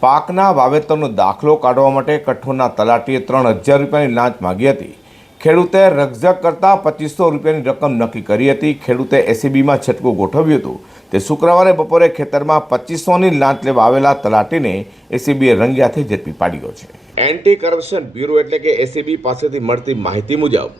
પાકના વાવેતરનો દાખલો કાઢવા માટે કઠોળના તલાટીએ ત્રણ હજાર રૂપિયાની લાંચ માગી હતી. ખેડૂતે રકઝક કરતાં પચીસો રૂપિયાની રકમ નક્કી કરી હતી. ખેડૂતે એસીબીમાં છટકું ગોઠવ્યું હતું. તે શુક્રવારે બપોરે ખેતરમાં પચીસોની લાંચ લેવા આવેલા તલાટીને એસીબીએ રંગ્યાથી ઝડપી પાડ્યો છે. એન્ટી કરપ્શન બ્યુરો એટલે કે એસીબી પાસેથી મળતી માહિતી મુજબ,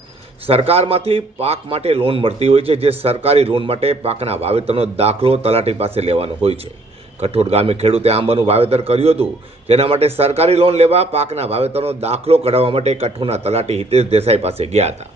સરકારમાંથી પાક માટે લોન મળતી હોય છે, જે સરકારી લોન માટે પાકના વાવેતરનો દાખલો તલાટી પાસે લેવાનો હોય છે. કઠોળ ગામે ખેડૂતે આંબાનું વાવેતર કર્યું હતું. જેના માટે સરકારી લોન લેવા પાકના વાવેતરનો દાખલો કઢાવવા માટે કઠોળના તલાટી હિતેશ દેસાઈ પાસે ગયા હતા.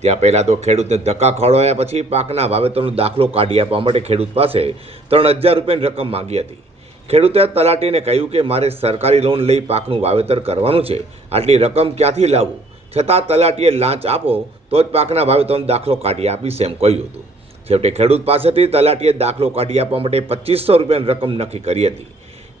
ત્યાં પહેલાં તો ખેડૂતને ધક્કા ખવડાવ્યા પછી પાકના વાવેતરનો દાખલો કાઢી આપવા માટે ખેડૂત પાસે ત્રણ હજાર રૂપિયાની રકમ માંગી હતી. ખેડૂતે તલાટીને કહ્યું કે, મારે સરકારી લોન લઈ પાકનું વાવેતર કરવાનું છે. આટલી રકમ ક્યાંથી લાવવું છતાં તલાટીએ લાંચ આપો, તો જ પાકના વાવેતરનો દાખલો કાઢી આપીશ, એમ કહ્યું હતું. છેવટે ખેડૂત પાસેથી તલાટીએ દાખલો કાઢી આપવા માટે પચીસો રૂપિયાની રકમ નક્કી કરી હતી.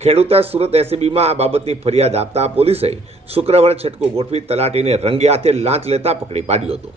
ખેડૂતે સુરત એસીબીમાં આ બાબતની ફરિયાદ આપતા પોલીસે શુક્રવારે છટકું ગોઠવી તલાટીને રંગે હાથે લાંચ લેતા પકડી પાડ્યો હતો.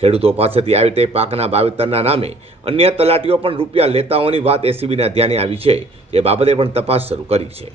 ખેડૂતો પાસેથી આવી રીતે પાકના વાવેતરના નામે અન્ય તલાટીઓ પણ રૂપિયા લેતા હોવાની વાત એસીબીના ધ્યાને આવી છે. એ બાબતે પણ તપાસ શરૂ કરી છે.